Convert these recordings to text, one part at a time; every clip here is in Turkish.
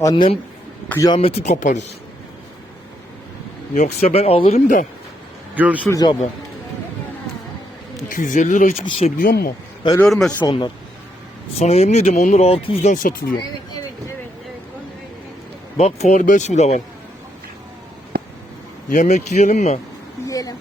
Annem kıyameti koparır. Yoksa ben alırım da. Görüşürüz abla. 250 lira hiçbir şey biliyor musun? El örmesi onlar. Sana yemin ediyorum onlar 600'den satılıyor. Evet evet evet evet. Bak for 5 bile var. Yemek yiyelim mi? Yiyelim.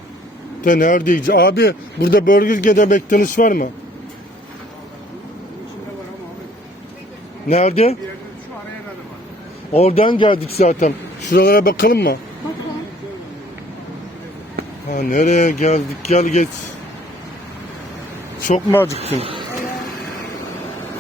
De nerede yiyeceğiz? Abi burada Burger King'de McDonald's var mı? Nerede? Oradan geldik zaten. Şuralara bakalım mı? Bakalım. Ha nereye geldik? Gel geç. Çok mu acıktın?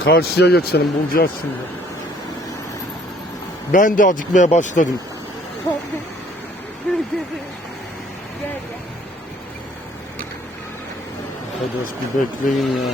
Karşıya geçelim bulacağız şimdi. Ben de acıkmaya başladım. Arkadaş bir bekleyin ya.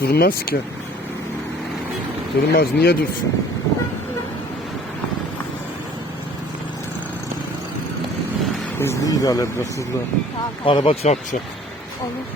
Durmaz ki. Durmaz. Niye dursun? Hızlı ilerle biraz hızlı. Tamam. Araba çarpacak. Olur.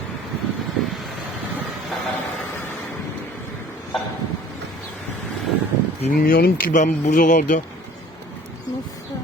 Bilmiyorum ki ben buralarda. Nasıl?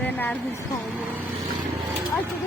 Ve nerede kaldı? Ay çok.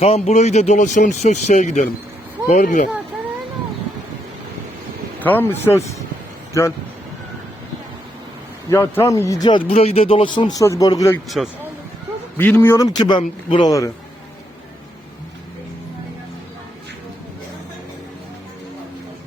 Tamam burayı da dolaşalım söz şeye gidelim. Öyle. Tamam mı söz? Gel. Ya tamam yiyeceğiz. Burayı da dolaşalım söz buraya gideceğiz. Bilmiyorum ki ben buraları.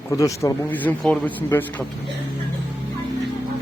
Arkadaşlar bu bizim forvetin 5 katı.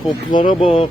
Toplara bak.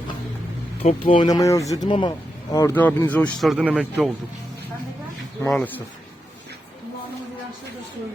Topla oynamayı özledim ama Arda abiniz o işlerden emekli oldu. Maalesef.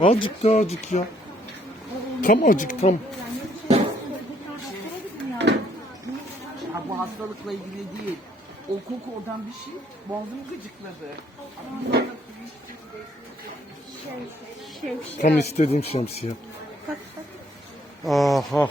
Azıcık daha azıcık ya. Tam azıcık tam. Ha, bu hastalıkla ilgili değil. O koku oradan bir şey boğazımı gıcıkladı. Tam istediğim şemsiye. Aha.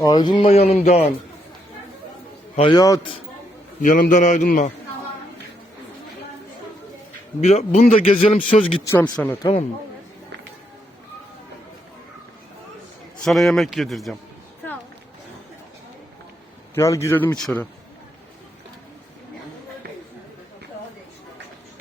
Ayrılma yanımdan. Hayat. Yanımdan ayrılma. Bir, bunu da gezelim söz gideceğim sana tamam mı? Sana yemek yedireceğim. Tamam. Gel girelim içeri.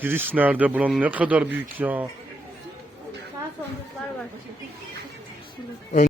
Giriş nerede buranın ne kadar büyük ya. Daha sandıklar var.